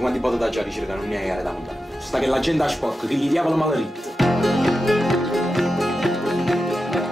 quanti potete già ricercare non ne hai da montare. Sta che la gente ha sporco, che gli diavolo maledetto.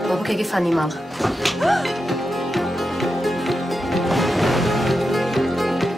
Ma perché che fanno i male?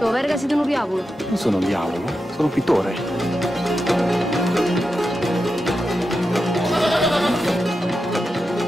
Oh, verga, siete un diavolo. Non sono un diavolo, sono un pittore.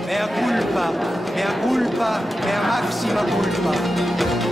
Mea culpa, mea culpa, mea maxima culpa.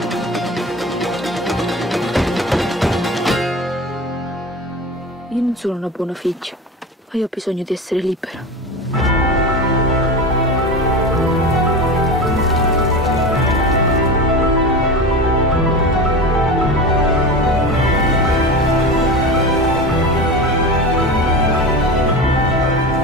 Io non sono una buona figlia, ma io ho bisogno di essere libera.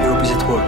Europe is at war.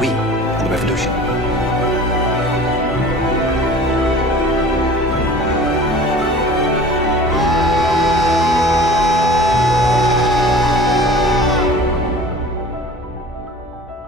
We are the revolution.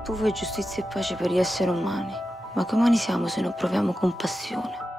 Tu vuoi giustizia e pace per gli esseri umani, ma che umani siamo se non proviamo compassione?